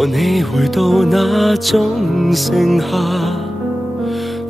和你回到那种盛夏，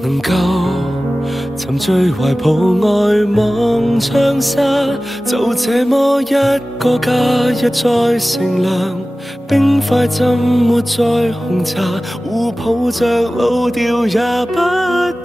能够沉醉怀抱外望窗纱，就这么一个假日再乘凉，冰块浸没在红茶，互抱着老掉也不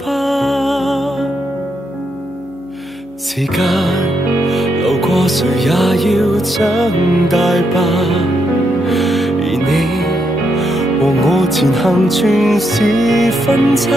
怕。时间流过，谁也要长大吧。和我前行全是分岔，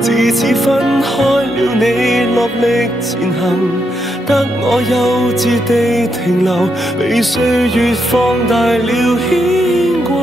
自此分开了，你落力前行，得我幼稚地停留，被岁月放大了牵挂。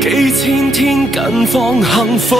几千天近况幸福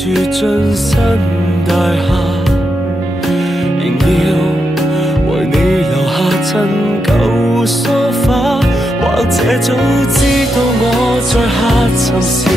住进新大厦，仍要为你留下陈旧梳化？或者早知道我在下沉时，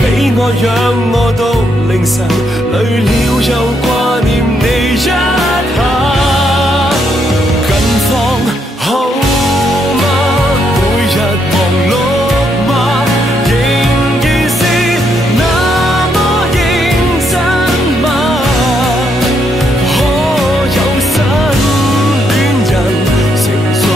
你爱让我到凌晨，累了又挂念你一